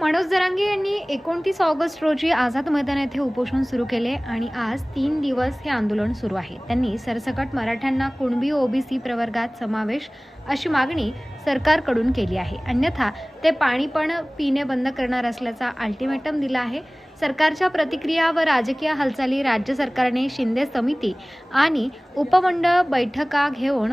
मनोज जरांगे यांनी एकोणतीस ऑगस्ट रोजी आझाद मैदान येथे उपोषण सुरू केले आणि आज तीन दिवस हे आंदोलन सुरू आहे. त्यांनी सरसकट मराठ्यांना कुणबी ओबीसी प्रवर्गात समावेश अशी मागणी सरकारकडून केली आहे. अन्यथा ते पाणी पण पिणे बंद करणार असल्याचा अल्टिमेटम दिला आहे. सरकारच्या प्रतिक्रिया व राजकीय हालचाली राज्य सरकारने शिंदे समिती आणि उपमंडळ बैठका घेऊन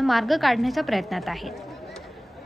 मार्ग काढण्याच्या प्रयत्नात आहेत.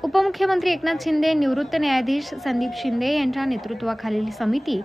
उपमुख्यमंत्री एकनाथ शिंदे निवृत्त न्यायाधीश संदीप शिंदे यांच्या नेतृत्वाखालील समिती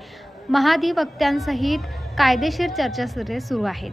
महाधिवक्त्यांसहित कायदेशीर चर्चासत्रे सुरू आहेत.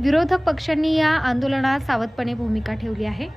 विरोधक पक्षांनी या आंदोलनात सावधपणे भूमिका ठेवली आहे.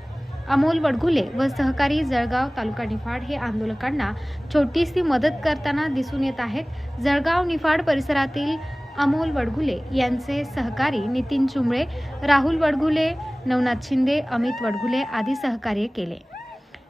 अमोल वडघुले व सहकारी जळगाव तालुका निफाड हे आंदोलकांना छोटीशी मदत करताना दिसून येत आहेत. जळगाव निफाड परिसरातील अमोल वडघुले यांचे सहकारी नितीन चुंबळे राहुल वडघुले नवनाथ शिंदे अमित वडघुले आदी सहकार्य केले.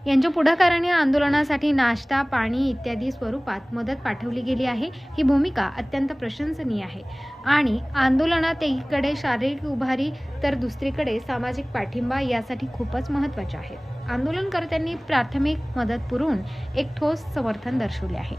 यांच्या पुढाकाराने आंदोलनासाठी नाश्ता पाणी इत्यादी स्वरूपात मदत पाठवली गेली आहे. ही भूमिका अत्यंत प्रशंसनीय आहे. आणि आंदोलनात एकीकडे शारीरिक उभारी तर दुसरीकडे सामाजिक पाठिंबा यासाठी खूपच महत्त्वाचे आहे आंदोलनकर्त्यांनी प्राथमिक मदत पुरवून एक ठोस समर्थन दर्शवले आहे.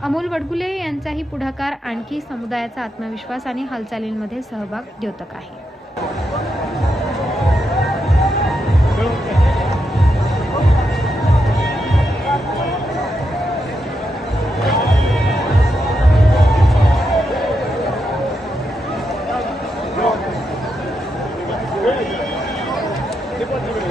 अमोल वडगुले यांचाही पुढाकार आणखी समुदायाचा आत्मविश्वास आणि हालचालींमध्ये सहभाग द्योतक आहे.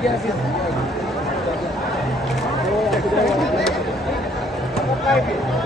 Thank you.